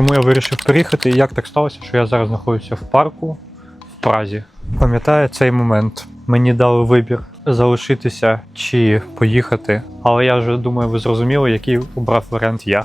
чому я вирішив переїхати і як так сталося, що я зараз знаходжуся в парку в Празі. Пам'ятаю цей момент. Мені дали вибір залишитися чи поїхати. Але я вже думаю, ви зрозуміли, який обрав варіант я.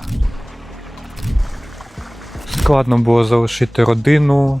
Складно було залишити родину,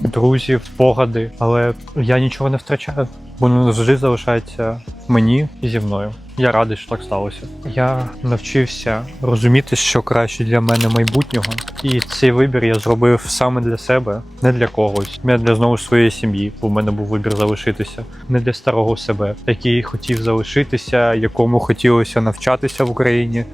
друзів, спогади, але я нічого не втрачаю. Воно завжди залишається мені і зі мною. Я радий, що так сталося. Я навчився розуміти, що краще для мене майбутнього, і цей вибір я зробив саме для себе, не для когось, не для знову своєї сім'ї, бо в мене був вибір залишитися, не для старого себе, який хотів залишитися, якому хотілося навчатися в Україні,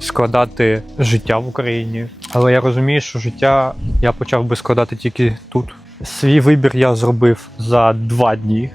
складати життя в Україні. Але я розумію, що життя я почав би складати тільки тут. Свій вибір я зробив за два дні.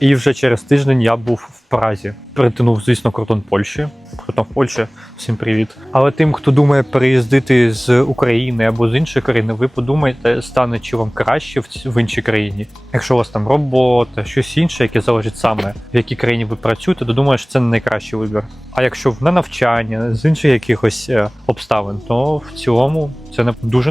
І вже через тиждень я був в Празі. Перетинув, звісно, кордон Польщі. Кордон Польщі, всім привіт. Але тим, хто думає переїздити з України або з іншої країни, ви подумайте, стане чи вам краще в, іншій країні. Якщо у вас там робота, щось інше, яке залежить саме в якій країні ви працюєте, то думаю, що це не найкращий вибір. А якщо на навчання з інших якихось е, обставин, то в цілому це не дуже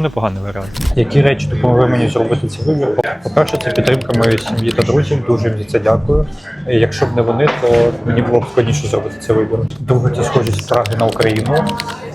непоганий варіант. Які речі допомогли мені зробити цей вибір? По-перше, це підтримка моєї сім'ї та друзів. Дуже їм за це дякую. І якщо б не вони, то мені було б складніше зробити цей вибір. Друге, це схожість Праги на Україну,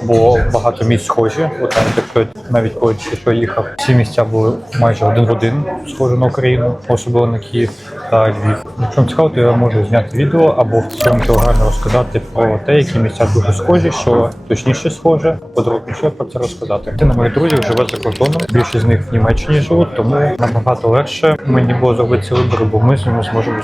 бо багато місць схожі. От навіть якщо навіть коли я їхав, всі місця були майже один в один схожі на Україну, особливо на Київ та Львів. Якщо вам цікаво, то я можу зняти відео або в своєму телеграмі розказати про те, які місця дуже схожі, що точніше схоже, подробніше про це розказати. Ти на моїх друзів живе за кордоном. Більшість з них в Німеччині живуть, тому набагато легше мені було зробити цей вибір, бо ми з ними зможемо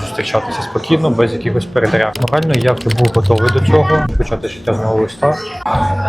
зустрічатися спокійно, без якихось передряг. Морально я вже був готовий до цього, почати життя з нового листа.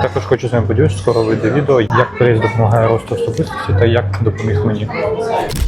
Також хочу з вами поділитися, скоро вийде відео, як переїзд допомагає росту особистості та як допоміг мені.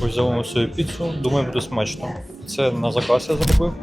Ось взяв свою піцу, думаю, буде смачно. Це на заказ я зробив.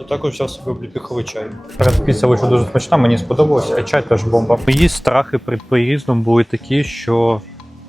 І також взяв собі обліпіховий чай. Перед піца вийшла дуже смачна, мені сподобалося, а чай теж бомба. Мої страхи перед переїздом були такі, що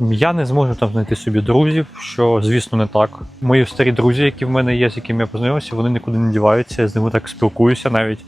я не зможу там знайти собі друзів, що звісно не так. Мої старі друзі, які в мене є, з якими я познайомився, вони нікуди не діваються. Я з ними так спілкуюся навіть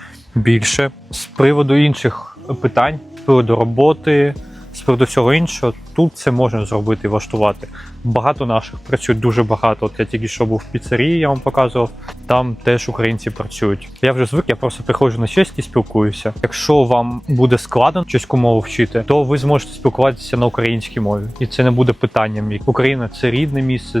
більше. З приводу інших питань, з приводу роботи, з всього іншого, тут це можна зробити і влаштувати. Багато наших працюють дуже багато. От я тільки що був в піцерії, я вам показував. Там теж українці працюють. Я вже звик, я просто приходжу на честь і спілкуюся. Якщо вам буде складно чеську мову вчити, то ви зможете спілкуватися на українській мові, і це не буде питанням. Україна це рідне місце.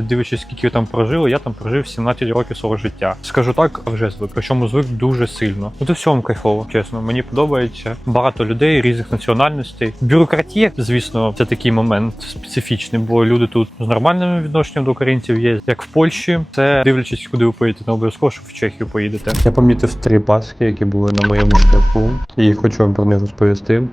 Дивлячись, скільки ви там прожили. Я там прожив 17 років свого життя. Скажу так, вже звик. Причому звик дуже сильно. Ну, до всьому кайфово, чесно. Мені подобається багато людей різних національностей. Бюрократія, звісно, це такий момент специфічний, бо люди тут з нормальним відношенням до українців є, як в Польщі. Це дивлячись, куди ви поїдете, не обов'язково, що в Чехію поїдете. Я помітив три паски, які були на моєму шляху, і хочу вам про них розповісти.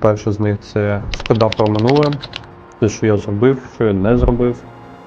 Перша з них це шкода про минуле, те, що я зробив, що я не зробив,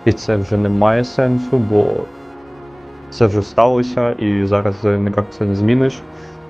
і це вже не має сенсу, бо це вже сталося, і зараз ніяк це не зміниш.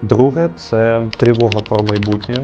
Друге, це тривога про майбутнє.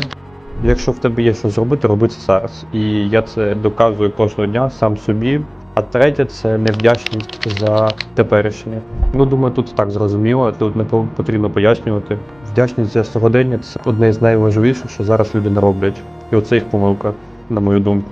Якщо в тебе є що зробити, роби це зараз. І я це доказую кожного дня сам собі. А третє це невдячність за теперішнє. Ну, думаю, тут так зрозуміло, тут не потрібно пояснювати. Вдячність за сьогодення це одне з найважливіших, що зараз люди не роблять. І оце їх помилка, на мою думку.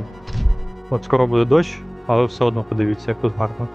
От скоро буде дощ, але все одно подивіться, як тут гарно.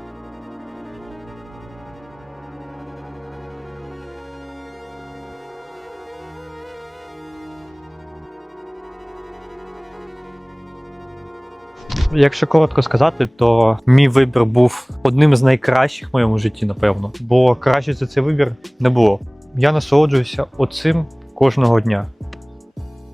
Якщо коротко сказати, то мій вибір був одним з найкращих в моєму житті, напевно. Бо краще за цей вибір не було. Я насолоджуюся оцим кожного дня.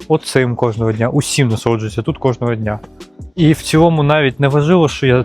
Оцим кожного дня. Усім насолоджуюся тут кожного дня. І в цілому навіть не важливо, що я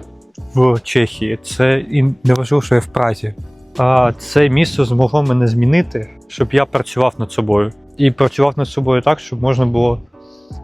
в Чехії, це і не важливо, що я в Празі. А це місце змогло мене змінити, щоб я працював над собою. І працював над собою так, щоб можна було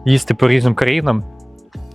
їсти по різним країнам.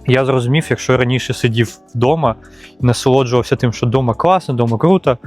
Я зрозумів, якщо раніше сидів вдома і насолоджувався тим, що вдома класно, вдома круто.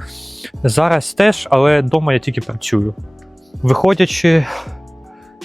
Зараз теж, але вдома я тільки працюю. Виходячи,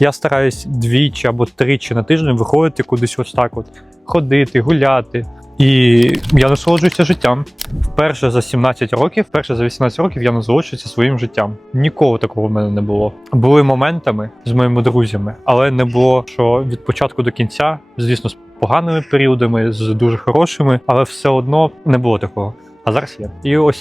я стараюсь двічі або тричі на тиждень виходити кудись ось так от, ходити, гуляти. І я насолоджуюся життям. Вперше за 17 років, вперше за 18 років я насолоджуюся своїм життям. Ніколи такого в мене не було. Були моментами з моїми друзями, але не було що від початку до кінця, звісно, з поганими періодами, з дуже хорошими, але все одно не було такого. А зараз є. І ось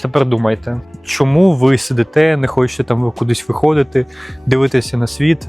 тепер думайте, чому ви сидите, не хочете там кудись виходити, дивитися на світ,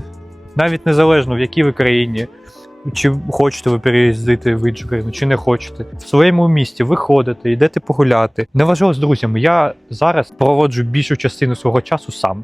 навіть незалежно в якій ви країні, чи хочете ви переїздити в іншу країну, чи не хочете. В своєму місті виходите, йдете погуляти. Неважливо з друзями. Я зараз проводжу більшу частину свого часу сам.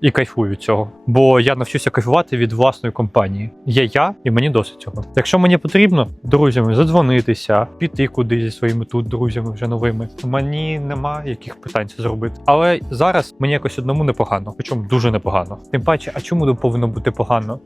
І кайфую цього, бо я навчився кайфувати від власної компанії. Є я, і мені досить цього. Якщо мені потрібно друзями задзвонитися, піти кудись зі своїми тут друзями вже новими. Мені нема яких питань це зробити. Але зараз мені якось одному непогано, причому дуже непогано. Тим паче, а чому повинно бути погано?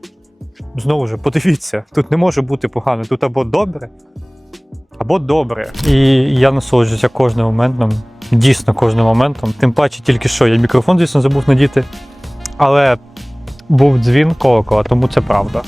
Знову ж, подивіться, тут не може бути погано. Тут або добре, або добре. І я насолоджуюся кожним моментом, дійсно кожним моментом. Тим паче, тільки що я мікрофон, звісно, забув надіти. Але був дзвін колокола, тому це правда.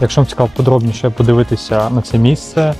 Якщо вам цікаво подробніше подивитися на це місце,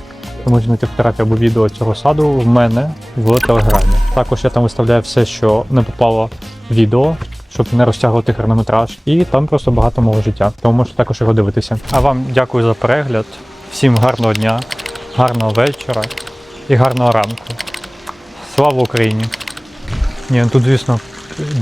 то можна знайти фотографію або відео цього саду в мене в телеграмі. Також я там виставляю все, що не попало в відео, щоб не розтягувати хронометраж. І там просто багато мого життя. Тому можете також його дивитися. А вам дякую за перегляд. Всім гарного дня, гарного вечора і гарного ранку. Слава Україні! Ні, ну тут, звісно,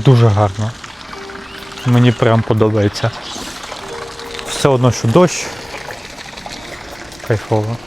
дуже гарно. Мені прям подобається. Все одно, що дощ. Кайфово.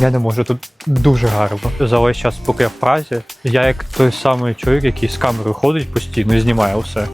Я не можу, тут дуже гарно. За весь час, поки я в Празі, я як той самий чоловік, який з камерою ходить постійно і знімає усе.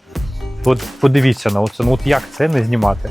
От подивіться на це. Ну от як це не знімати?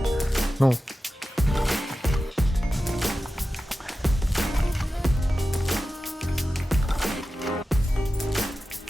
Ну,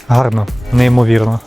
гарно, неймовірно.